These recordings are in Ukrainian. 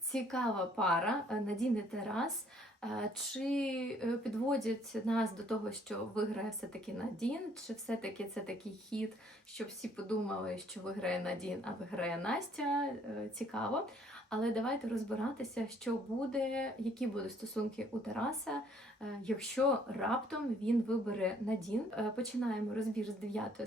цікава пара е, Надін і Тарас. Е, Чи е, підводять нас до того, що виграє все-таки Надін, чи все-таки це такий хід, що всі подумали, що виграє Надін, а виграє Настя? Цікаво. Але давайте розбиратися, що буде, які будуть стосунки у Тараса, е, якщо раптом він вибере Надін. Е, Починаємо розбір з дев'ятої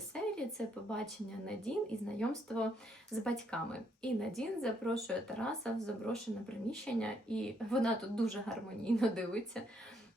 серії. Це побачення Надін і знайомство з батьками. І Надін запрошує Тараса в заброшене приміщення, і вона тут дуже гармонійно дивиться.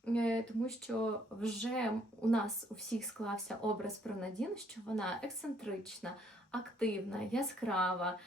е, Тому що вже у нас у всіх склався образ про Надін, що вона ексцентрична, активна, яскрава,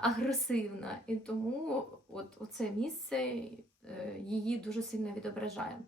агресивна. І тому от це місце е, її дуже сильно відображає.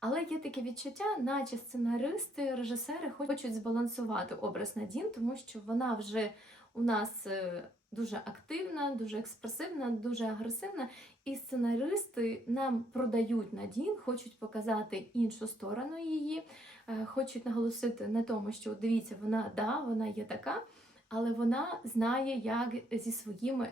Але є таке відчуття, наче сценаристи, режисери хочуть збалансувати образ Надін, тому що вона вже у нас е, дуже активна, дуже експресивна, дуже агресивна. І сценаристи нам продають Надін, хочуть показати іншу сторону її, е, хочуть наголосити на тому, що дивіться, вона да, вона є така. Але вона знає, як зі своїми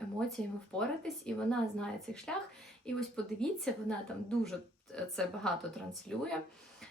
емоціями впоратись, і вона знає цей шлях. І ось подивіться, вона там дуже е, це багато транслює.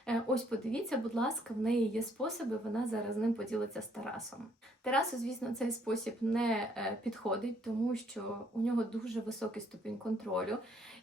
Е, Ось подивіться, будь ласка, в неї є способи, вона зараз ним поділиться з Тарасом. Тарасу, звісно, цей спосіб не е, підходить, тому що у нього дуже високий ступінь контролю,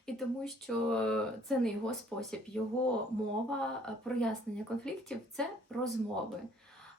і тому що це не його спосіб, його мова прояснення конфліктів це розмови.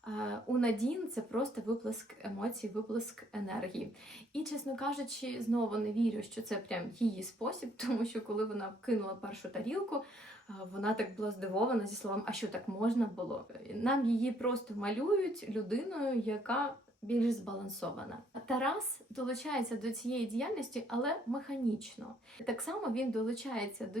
Е, У Надін це просто виплеск емоцій, виплеск енергії. І, чесно кажучи, знову не вірю, що це прям її спосіб, тому що коли вона кинула першу тарілку, е, вона так була здивована зі словом, а що так можна було? Нам її просто малюють людиною, яка більш збалансована. Тарас долучається до цієї діяльності, але механічно. Так само він долучається до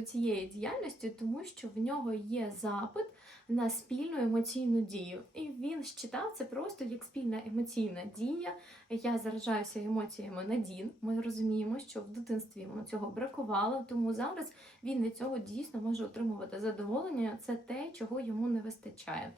цієї діяльності, тому що в нього є запит на спільну емоційну дію. І він считав це просто як спільна емоційна дія. Я заражаюся емоціями Надін. Ми розуміємо, що в дитинстві йому цього бракувало, тому зараз він від цього дійсно може отримувати задоволення. Це те, чого йому не вистачає.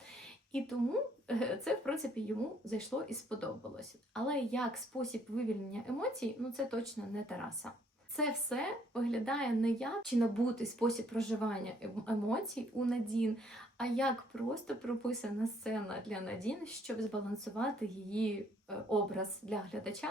І тому е, це, в принципі, йому зайшло і сподобалось. Але як спосіб вивільнення емоцій, ну це точно не Тараса. Це все виглядає не як чи набутий спосіб проживання ем- емоцій у Надін, а як просто прописана сцена для Надін, щоб збалансувати її е, образ для глядача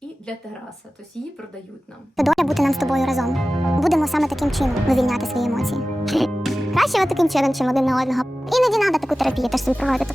і для Тараса. Тобто її продають нам. Це доля бути нам з тобою разом. Будемо саме таким чином вивільняти свої емоції. Краще от таким чином, чим один на одного. Іноді треба таку терапію теж собі проводити.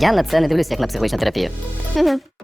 Я на це не дивлюся як на психологічну терапію.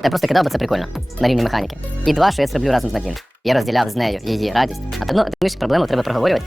Я просто кидав, бо це прикольно на рівні механіки. І два, що я це роблю разом з Надін. Я розділяв з нею її радість. А ну, тому що проблему треба проговорювати,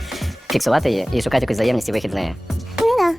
фіксувати її і шукати якусь взаємність і вихід з неї. Ну да.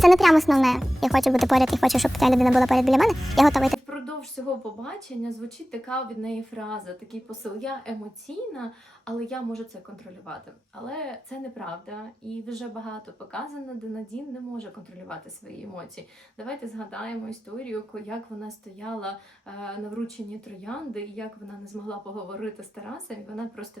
Це не прямо основне. Я хочу бути поряд і хочу, щоб ця людина була поряд біля мене. Я готова йти. Впродовж цього побачення звучить така від неї фраза, такий посил. Я емоційна, але я можу це контролювати. Але це неправда, і вже багато показано, де Надін не може контролювати свої емоції. Давайте згадаємо історію, як вона стояла е, на врученні троянди, і як вона не змогла поговорити з Тарасом, і вона просто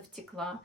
втікла.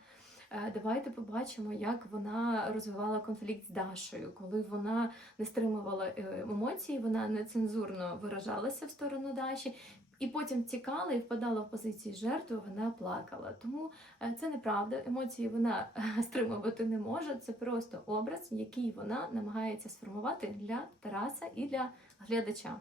Е, Давайте побачимо, як вона розвивала конфлікт з Дашою, коли вона не стримувала е, емоції, вона нецензурно виражалася в сторону Даші, і потім тікала і впадала в позиції жертви, вона плакала. Тому е, це неправда. Емоції вона стримувати не може. Це просто образ, який вона намагається сформувати для Тараса і для глядача.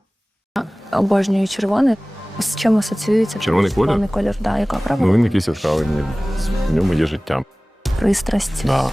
Обожнюю червоне. З чим асоціюється Червоний колір? червоний колір, да, яка правда? Ну він якийсь яскравий, в ньому є життя. Пристрасть. Да.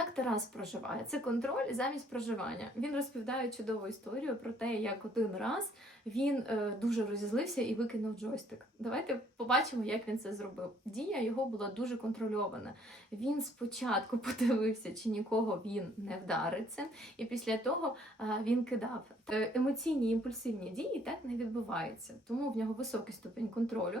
Тарас проживає? Це контроль замість проживання. Він розповідає чудову історію про те, як один раз він е, дуже розізлився і викинув джойстик. Давайте побачимо, як він це зробив. Дія його була дуже контрольована. Він спочатку подивився, чи нікого він не вдариться, і після того е, він кидав. Е, емоційні імпульсивні дії так не відбуваються, тому в нього високий ступінь контролю.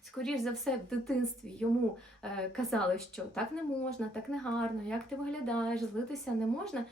Скоріш за все, в дитинстві йому е, казали, що так не можна, так не гарно, як ти виглядаєш, злитися не можна.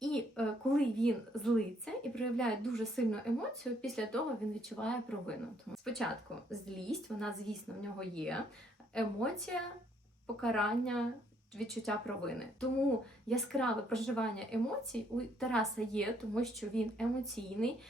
І е, коли він злиться і проявляє дуже сильну емоцію, після того він відчуває провину. Тому спочатку злість, вона, звісно, в нього є. Емоція, покарання, відчуття провини. Тому яскраве проживання емоцій у Тараса є, тому що він емоційний,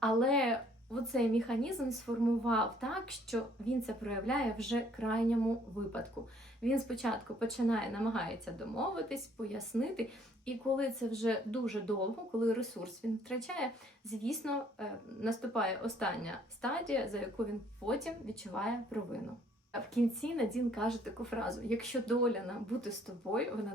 але оцей механізм сформував так, що він це проявляє вже крайньому випадку. Він спочатку починає, намагається домовитись, пояснити. І коли це вже дуже довго, коли ресурс він втрачає, звісно, е, наступає остання стадія, за яку він потім відчуває провину. В кінці Надін каже таку фразу: якщо доля нам бути з тобою, вона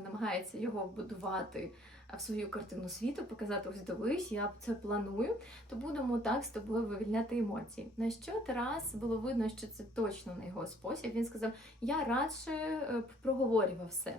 намагається його вбудувати в свою картину світу, показати ось дивись, я це планую, то будемо так з тобою вивільняти емоції. На що Тарас було видно, що це точно не його спосіб. Він сказав: Я радше е, проговорював все.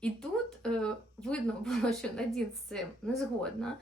І тут е, видно було, що Надін з цим не згодна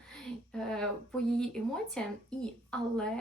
е, по її емоціям, і але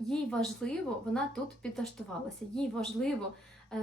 їй важливо, вона тут підлаштувалася. Їй важливо е,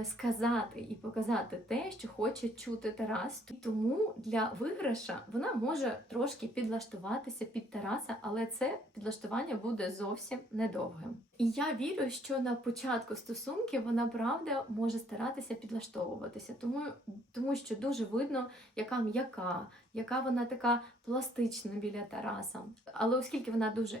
сказати і показати те, що хоче чути Тарас. І тому для виграша вона може трошки підлаштуватися під Тараса, але це підлаштування буде зовсім недовгим. І я вірю, що на початку стосунків вона правда може старатися підлаштовуватися, тому, тому що дуже видно, яка м'яка, яка вона така пластична біля Тараса. Але оскільки вона дуже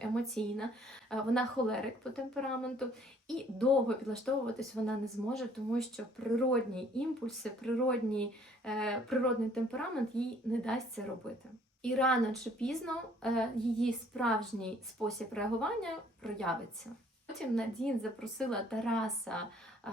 емоційна, е, вона холерик по темпераменту, і довго підлаштовуватись вона не зможе, тому що природні імпульси, природні, е, природний темперамент їй не дасть це робити. І рано чи пізно е, її справжній спосіб реагування проявиться. Потім Надін запросила Тараса е,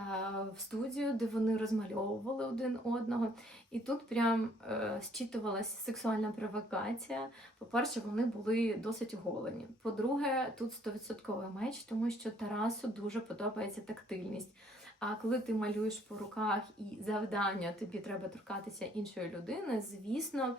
в студію, де вони розмальовували один одного. І тут прям е, зчитувалася сексуальна провокація. По-перше, вони були досить оголені. По-друге, тут 100% меч, тому що Тарасу дуже подобається тактильність. А коли ти малюєш по руках і завдання, тобі треба торкатися іншої людини, звісно,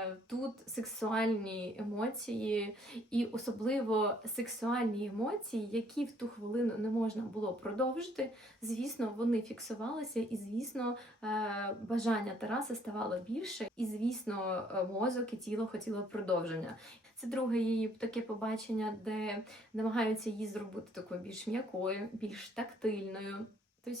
тут сексуальні емоції, і особливо сексуальні емоції, які в ту хвилину не можна було продовжити, звісно, вони фіксувалися, і звісно, е, бажання Тараса ставало більше, і звісно, е, мозок і тіло хотіло продовження. Це друге її таке побачення, де намагаються її зробити такою більш м'якою, більш тактильною. Тобто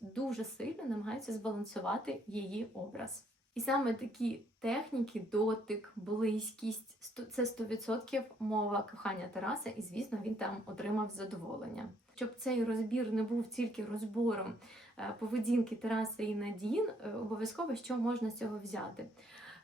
дуже сильно намагаються збалансувати її образ. І саме такі техніки, дотик, близькість це 100% мова кохання Тараса, і звісно, він там отримав задоволення. Щоб цей розбір не був тільки розбором е, поведінки Тараса і Надін, е, обов'язково що можна з цього взяти.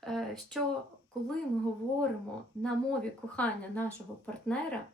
Е, Що коли ми говоримо на мові кохання нашого партнера,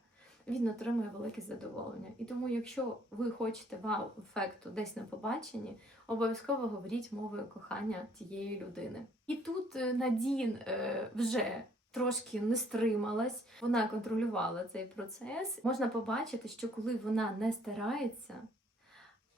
він отримує велике задоволення. І тому, якщо ви хочете вау-ефекту десь на побаченні, обов'язково говоріть мовою кохання тієї людини. І тут е, Надін е, вже трошки не стрималась, вона контролювала цей процес. Можна побачити, що коли вона не старається,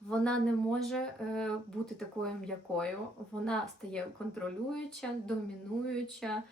вона не може е, бути такою м'якою. Вона стає контролююча, домінуюча,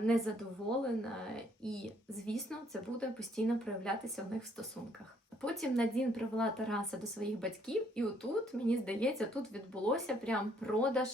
незадоволена, і, звісно, це буде постійно проявлятися в них в стосунках. Потім Надін привела Тараса до своїх батьків, і отут, мені здається, тут відбулося прям продаж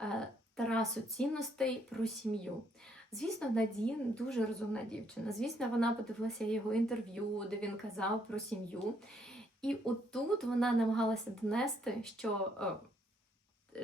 е, Тарасу цінностей про сім'ю. Звісно, Надін дуже розумна дівчина. Звісно, вона подивилася його інтерв'ю, де він казав про сім'ю. І отут вона намагалася донести, що е,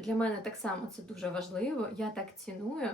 для мене так само це дуже важливо, я так ціную.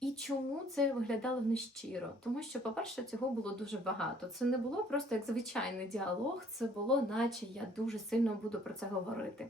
І чому це виглядало нещиро? Тому що, по-перше, цього було дуже багато. Це не було просто як звичайний діалог, це було, наче я дуже сильно буду про це говорити.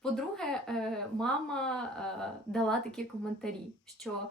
По-друге, е, мама е, дала такі коментарі, що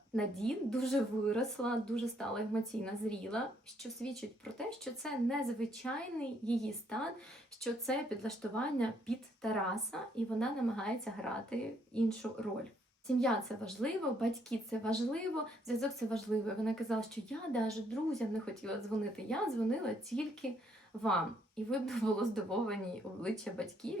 Надін дуже виросла, дуже стала емоційно зріла, що свідчить про те, що це незвичайний її стан, що це підлаштування під Тараса, і вона намагається грати іншу роль. Сім'я це важливо, батьки це важливо, зв'язок це важливо. Вона казала, що я навіть друзям не хотіла дзвонити. Я дзвонила тільки вам. І видно було здивовані обличчя батьків,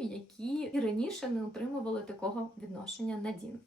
які і раніше не отримували такого відношення Надін.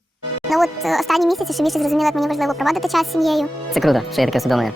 Ну от е, останні місяці ще більше зрозуміла, як мені важливо проводити час з сім'єю. Це круто, що є таке усвідомлення.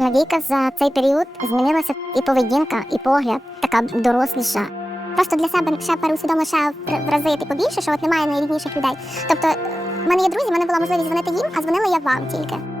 Віка за цей період змінилася і поведінка, і погляд, така доросліша. Просто для себе ще переусвідомила ще в в рази типу, більше, що от немає найрідніших людей. Тобто, в мене є друзі, в мене була можливість дзвонити їм, а дзвонила я вам тільки.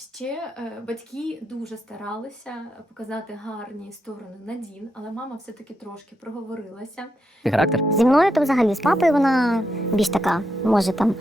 Ще е, батьки дуже старалися показати гарні сторони Надін, але мама все-таки трошки проговорилася. Характер. Зі мною то взагалі з папою вона більш така, може там,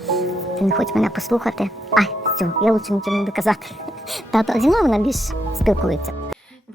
ти не хочеш мене послухати. Ай, все, я лучше нічого не буду казати. Тато зі мною вона більш спілкується.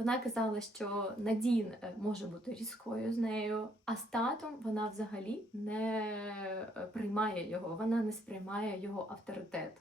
Вона казала, що Надін е, може бути різкою з нею, а з татом вона взагалі не е, приймає його, вона не сприймає його авторитет.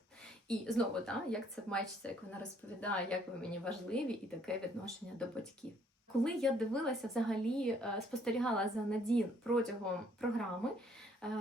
І знову, да, як це мечиться, як вона розповідає, як ви мені важливі, і таке відношення до батьків. Коли я дивилася, взагалі е, спостерігала за Надін протягом програми,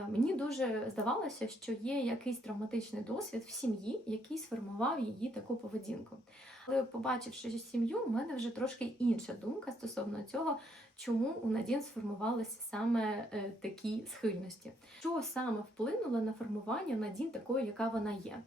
мені дуже здавалося, що є якийсь травматичний досвід в сім'ї, який сформував її таку поведінку. Але побачивши сім'ю, в мене вже трошки інша думка стосовно цього, чому у Надін сформувалися саме е, такі схильності. Що саме вплинуло на формування Надін такою, яка вона є?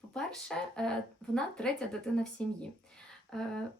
По-перше, е, вона третя дитина в сім'ї. Е,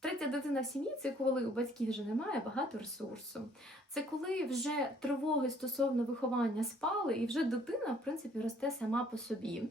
Третя дитина в сім'ї це коли у батьків вже немає багато ресурсу. Це коли вже тривоги стосовно виховання спали, і вже дитина, в принципі, росте сама по собі.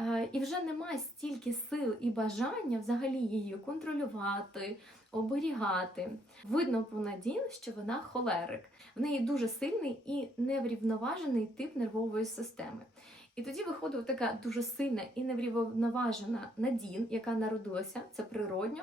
Е, І вже немає стільки сил і бажання взагалі її контролювати, оберігати. Видно по Надін, що вона холерик. В неї дуже сильний і неврівноважений тип нервової системи. І тоді виходить така дуже сильна і неврівноважена Надін, яка народилася, це природньо.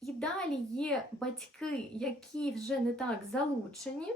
І далі є батьки, які вже не так залучені,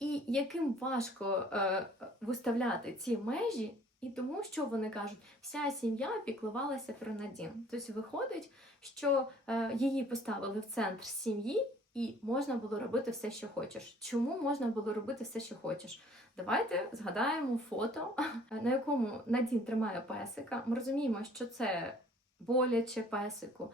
і яким важко е, виставляти ці межі, і тому, що вони кажуть, вся сім'я піклувалася про Надін. Тобто виходить, що е, її поставили в центр сім'ї, і можна було робити все, що хочеш. Чому можна було робити все, що хочеш? Давайте згадаємо фото, на якому Надін тримає песика. Ми розуміємо, що це боляче песику,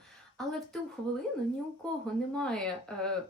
але в ту хвилину ні у кого немає е,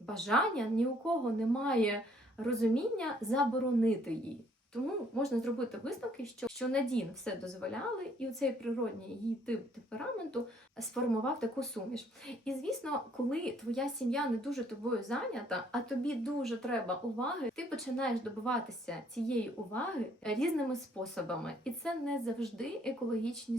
бажання, ні у кого немає розуміння заборонити їй. Тому можна зробити висновки, що, що Надін все дозволяли, і цей природній її тип темпераменту сформував таку суміш. І звісно, коли твоя сім'я не дуже тобою зайнята, а тобі дуже треба уваги, ти починаєш добиватися цієї уваги різними способами, і це не завжди екологічні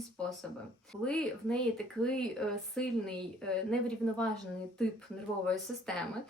способи. Коли в неї такий е, сильний, е, неврівноважений тип нервової системи,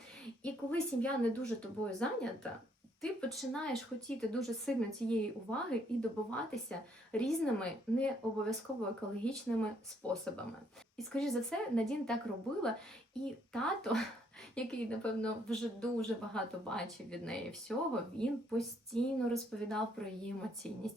і коли сім'я не дуже тобою зайнята. Ти починаєш хотіти дуже сильно цієї уваги і добуватися різними не обов'язково екологічними способами. І, скоріш за все, Надін так робила, і тато, який, напевно, вже дуже багато бачив від неї всього, він постійно розповідав про її емоційність.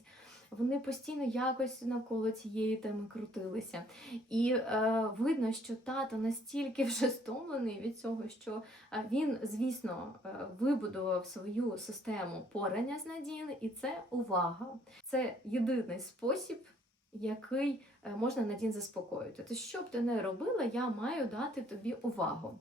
Вони постійно якось навколо цієї теми крутилися. І е, видно, що тато настільки вже стомлений від цього, що е, він, звісно, е, вибудував свою систему порання з Надін, і це увага. Це єдиний спосіб, який е, можна Надін заспокоїти. Тобто, що б ти не робила, я маю дати тобі увагу.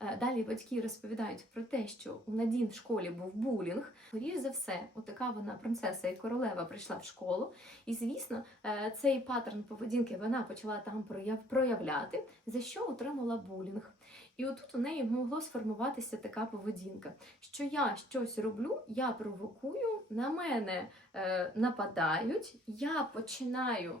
Е, Далі батьки розповідають про те, що у Надін в школі був булінг. Скоріш за все, отака вона принцеса і королева прийшла в школу, і звісно, е, цей паттерн поведінки вона почала там проявляти, за що отримала булінг. І отут у неї могло сформуватися така поведінка, що я щось роблю, я провокую, на мене е, нападають, я починаю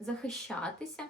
захищатися.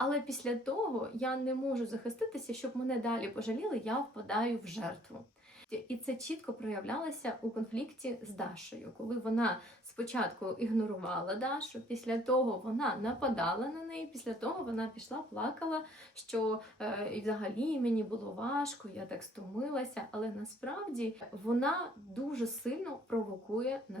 Але після того я не можу захиститися, щоб мене далі пожаліли, я впадаю в жертву. І це чітко проявлялося у конфлікті з Дашею, коли вона спочатку ігнорувала Дашу, після того вона нападала на неї, після того вона пішла, плакала, що е, взагалі мені було важко, я так стомилася. Але насправді вона дуже сильно провокує на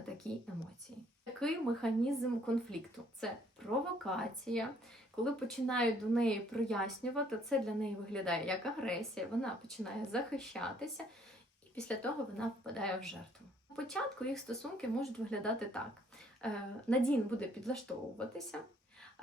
такі емоції. Який механізм конфлікту? Це провокація. Коли починають до неї прояснювати, це для неї виглядає як агресія. Вона починає захищатися, і після того вона впадає в жертву. Спочатку їх стосунки можуть виглядати так: Е, Надін буде підлаштовуватися,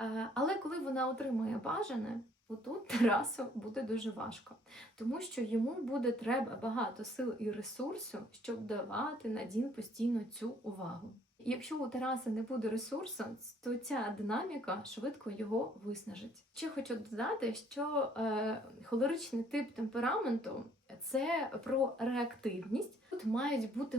е, але коли вона отримує бажане, отут Тарасу буде дуже важко, тому що йому буде треба багато сил і ресурсу, щоб давати Надін постійно цю увагу. Якщо у Тараса не буде ресурсу, то ця динаміка швидко його виснажить. Ще хочу додати, що е, холеричний тип темпераменту це про реактивність. Тут мають бути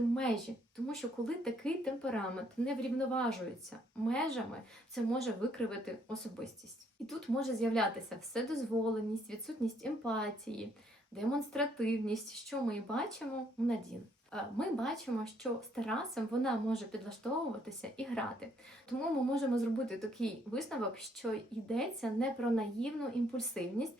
межі, тому що коли такий темперамент не врівноважується межами, це може викривити особистість. І тут може з'являтися вседозволеність, відсутність емпатії, демонстративність, що ми бачимо у Надін. Е, Ми бачимо, що з Тарасом вона може підлаштовуватися і грати. Тому ми можемо зробити такий висновок, що йдеться не про наївну імпульсивність,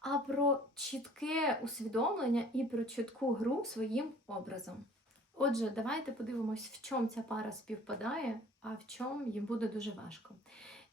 а про чітке усвідомлення і про чітку гру своїм образом. Отже, давайте подивимось, в чому ця пара співпадає, а в чому їм буде дуже важко.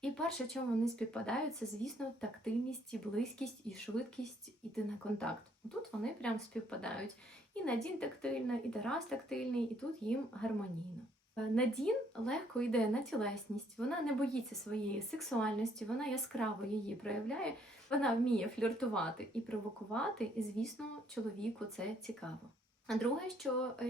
І перше, в чому вони співпадають, це, звісно, тактильність, і близькість і швидкість іти на контакт. Тут вони прям співпадають. І Надін тактильна, і Тарас тактильний, і тут їм гармонійно. Е, Надін легко йде на тілесність, вона не боїться своєї сексуальності, вона яскраво її проявляє, вона вміє фліртувати і провокувати, і, звісно, чоловіку це цікаво. А друге, що е,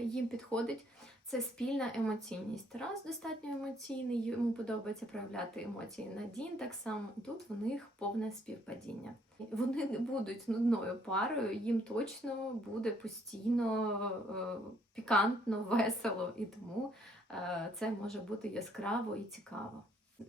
їм підходить, це спільна емоційність. Тарас достатньо емоційний, йому подобається проявляти емоції. Надін так само. Тут в них повне співпадіння. Вони не будуть нудною парою, їм точно буде постійно е, пікантно, весело, і тому е, це може бути яскраво і цікаво.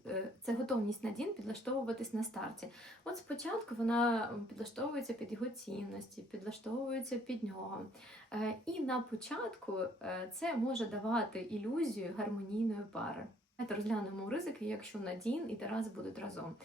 Е, Це готовність Надін підлаштовуватись на старті. От спочатку вона підлаштовується під його цінності, підлаштовується під нього. Е, І на початку е, це може давати ілюзію гармонійної пари. Давайте розглянемо ризики, якщо Надін і Тарас будуть разом.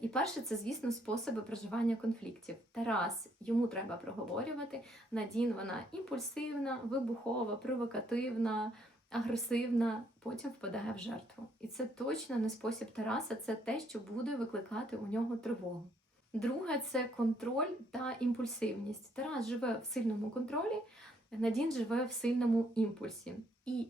І перше, це, звісно, способи проживання конфліктів. Тарас йому треба проговорювати. Надін вона імпульсивна, вибухова, провокативна, агресивна, потім впадає в жертву. І це точно не спосіб Тараса, це те, що буде викликати у нього тривогу. Друге це контроль та імпульсивність. Тарас живе в сильному контролі, Надін живе в сильному імпульсі. І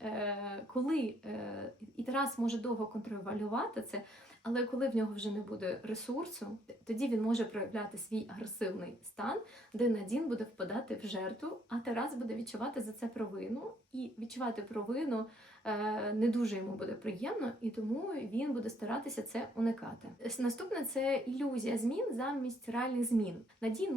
е, коли е, і Тарас може довго контролювати це, але коли в нього вже не буде ресурсу, тоді він може проявляти свій агресивний стан, де Надін буде впадати в жертву, а Тарас буде відчувати за це провину. І відчувати провину е, не дуже йому буде приємно, і тому він буде старатися це уникати. Наступне це ілюзія змін замість реальних змін. Надін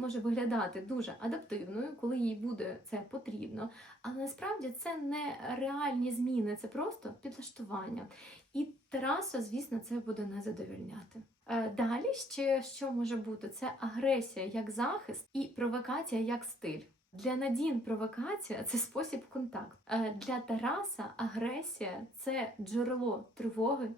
може виглядати дуже адаптивною, коли їй буде це потрібно, але насправді це не реальні зміни, це просто підлаштування. І Тараса, звісно, це буде не задовільняти. Е, Далі ще що може бути? Це агресія як захист і провокація як стиль. Для Надін провокація це спосіб контакту. Е, Для Тараса агресія це джерело тривоги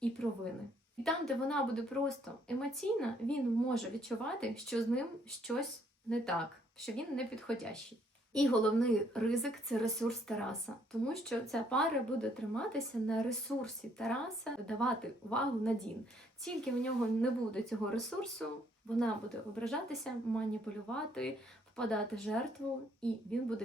і провини. І там, де вона буде просто емоційна, він може відчувати, що з ним щось не так, що він не підходящий. І головний ризик це ресурс Тараса, тому що ця пара буде триматися на ресурсі Тараса, давати увагу Надін. Тільки в нього не буде цього ресурсу, вона буде ображатися, маніпулювати, впадати жертву, і він буде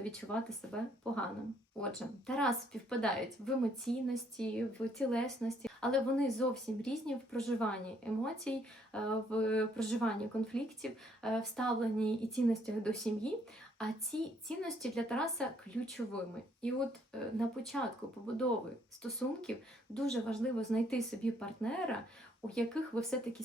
відчувати себе поганим. Отже, Тарас співпадають в емоційності, в тілесності, але вони зовсім різні в проживанні емоцій, е, в проживанні конфліктів, е, в ставленні і цінностях до сім'ї. А ці цінності для Тараса ключовими. І от е, на початку побудови стосунків дуже важливо знайти собі партнера, у яких ви все-таки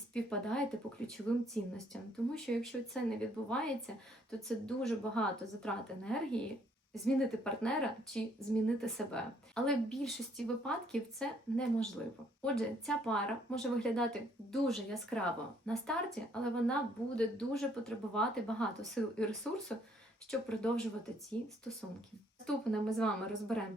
співпадаєте по ключовим цінностям. Тому що якщо це не відбувається, то це дуже багато затрат енергії. Змінити партнера чи змінити себе, але в більшості випадків це неможливо. Отже, ця пара може виглядати дуже яскраво на старті, але вона буде дуже потребувати багато сил і ресурсу, щоб продовжувати ці стосунки. Наступне ми з вами розберемо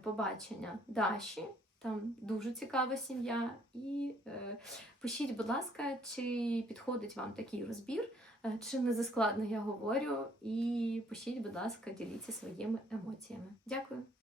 побачення Даші. Там дуже цікава сім'я. І е, пишіть, будь ласка, чи підходить вам такий розбір, е, чи не заскладно я говорю. І пишіть, будь ласка, діліться своїми емоціями. Дякую.